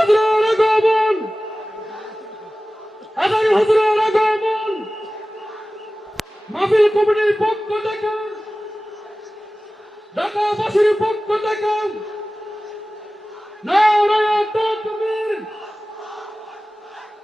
হুজুরের আগমন। আদারি হুজুরের আগমন। মাহফিল কমিটির পক্ষ থেকে ঢাকাবাসীর পক্ষ থেকে, নারায়ণ তাকবীর।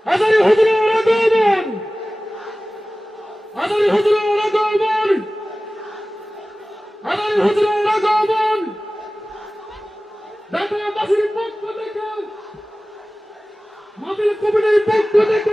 আদারি হুজুরের আগমন। আদারি হুজুরের আগমন। আদারি হুজুরের আগমন। ঢাকাবাসীর পক্ষ থেকে মাহফিল কমিটির পক্ষ থেকে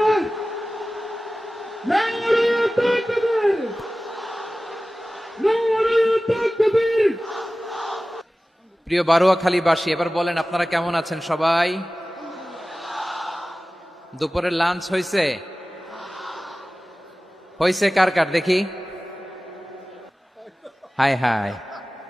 প্রিয় এবার বলেন আপনারা কেমন আছেন সবাই? দুপুরের লাঞ্চ হয়েছে হয়েছে কার কার? দেখি। হাই হাই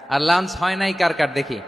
আর লাঞ্চ হয় নাই কার কার? দেখি।